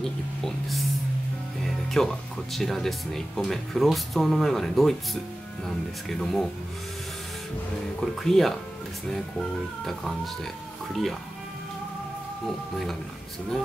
に1本です、えー今日はこちらですね。1本目。フロストのメガネドイツなんですけども、えーこれクリアですね。こういった感じで。クリアのメガネなんですよね。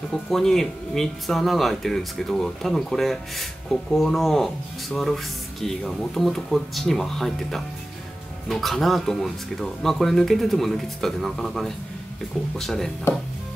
でここに3つ穴が開いてるんですけど多分これここのスワロフスキーがもともとこっちにも入ってたのかなと思うんですけどまあこれ抜けてても抜けてたでなかなかね結構おしゃれ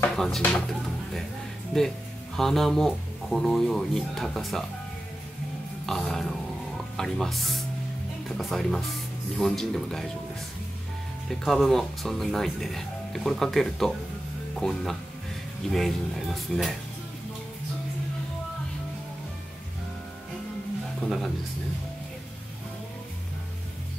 な感じになってると思うんで。で鼻もこのように高さあのあります。高さあります。日本人でも大丈夫です。でカーブもそんなにないんでね。でこれかけるとこんなイメージになりますね。こんな感じですね。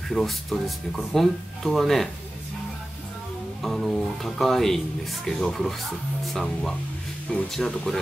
フロストですね。これ本当はねあの高いんですけどフロスさんは。もうちだとこれ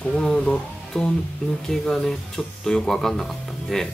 ここのドット抜けがねちょっとよく分かんなかったんで、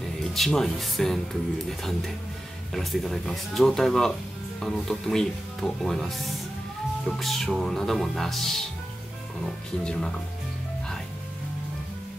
えー1万1000円という値段で やらせていただきます。状態はあのとってもいいと思います。緑章などもなし。このヒンジの中も。はい。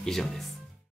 以上です。